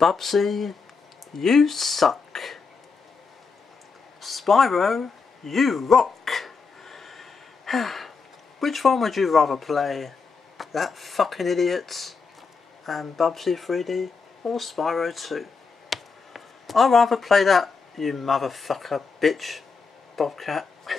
Bubsy, you suck. Spyro, you rock. Which one would you rather play? That fucking idiot and Bubsy 3D or Spyro 2? I'd rather play that, you motherfucker bitch, Bobcat.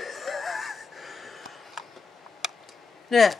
yeah,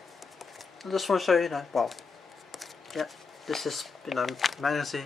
I just want to show you, you know, well, yeah, this is, you know, magazine.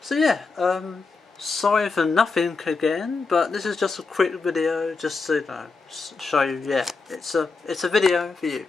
So yeah, um, sorry for nothing again, but this is just a quick video, just to, you know, show you, yeah, it's a, it's a video for you.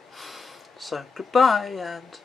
So, goodbye, and,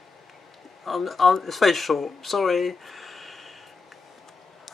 um, um, it's very short, sorry.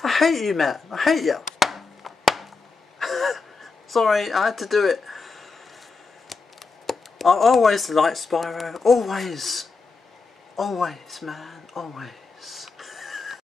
I hate you, man. I hate you. Sorry, I had to do it. I always like Spyro. Always. Always, man. Always.